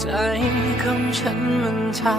ใจคำฉันมันชา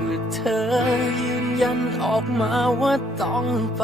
เมื่อเธอยืนยันออกมาว่าต้องไป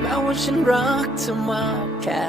แม้ว่าฉันรักเธอมากแค่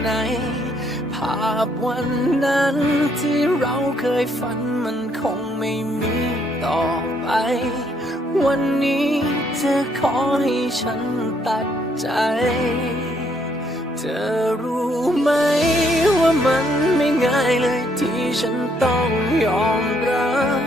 ไหน ภาพวันนั้นที่เราเคยฝันมันคงไม่มีต่อไป วันนี้เธอขอให้ฉันตัดใจ เธอรู้ไหม ว่ามันไม่ง่ายเลยที่ฉันต้องยอมรับ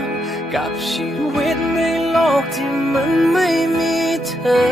กับชีวิตในโลกที่มันไม่มีเธอ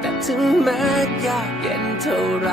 แต่ถึงแม้ยากเย็นเท่าไร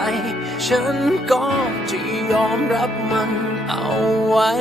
ฉันก็จะยอมรับมันเอาไว้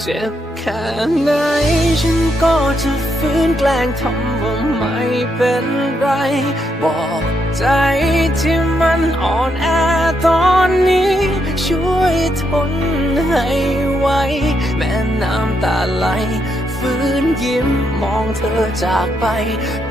เจ็บ ค่ไหนฉันก็จะฟื้นแกล้งทำว่าไม่เป็นไร บอกใจที่มันอ่อนแอตอนนี้ ช่วยทนให้ไวแม้น้ำตาไหลฟื้นยิ้มมองเธอจากไป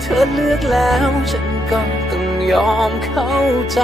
เธอเลือกแล้วฉันก็ต้องยอมเข้าใจ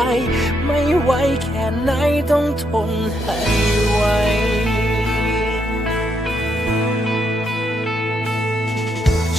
ไม่ไหวแค่ไหนต้องทนให้ไว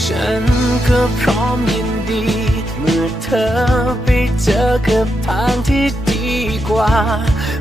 ฉันก็พร้อมยินดี เมื่อเธอไปเจอกับทางที่ดีกว่า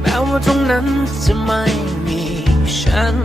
แม้ว่าตรงนั้นจะไม่มีฉัน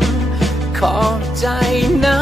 ขอบใจนะ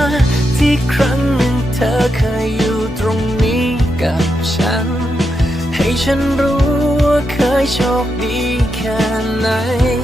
ที่ครั้งหนึ่งเธอเคยอยู่ตรงนี้กับฉัน ให้ฉันรู้ว่าเคยโชคดีแค่ไหนใน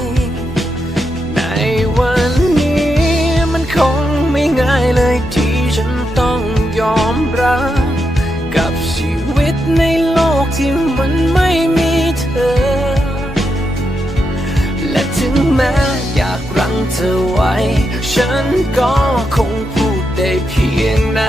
กับชีวิตในโลกที่มันไม่มีเธอ และถึงแม้อยากรั้งเธอไว้ ฉันก็คงพูดได้เพียงใน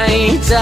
ใจ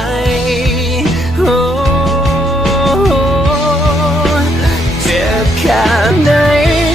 เจ็บแค่ไหน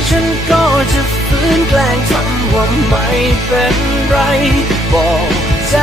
ฉันก็จะฟื้นแกล้งทำว่าไม่เป็นไร บอกใจ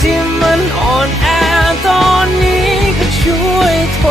ที่มันอ่อนแอตอนนี้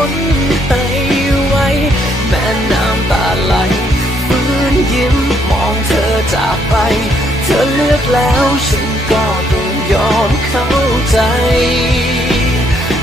นให้ไว้ แม้น้ำตาไหลฟื้นยิ้มมองเธอจากไป เธอเลือกแล้วฉันก็ต้องยอมเข้าใจ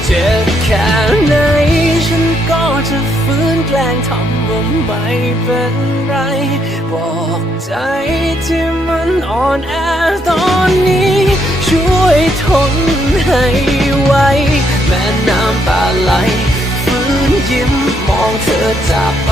เจ็บแค่ไหนฉันก็จะฟื้นแกล้งทำว่าไม่เป็นไร บอกใจที่มันอ่อนแอตอนนี้ ช่วยทนให้ไวแม้น้ำตาไหล องเธอจากไป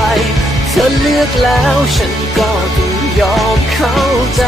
เธอเลือกแล้วฉันก็ต้องยอมเข้าใจ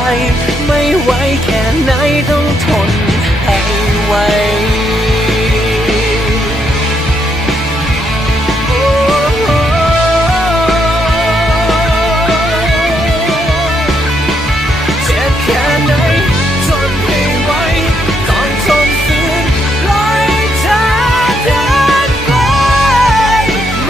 ไม่หวแค่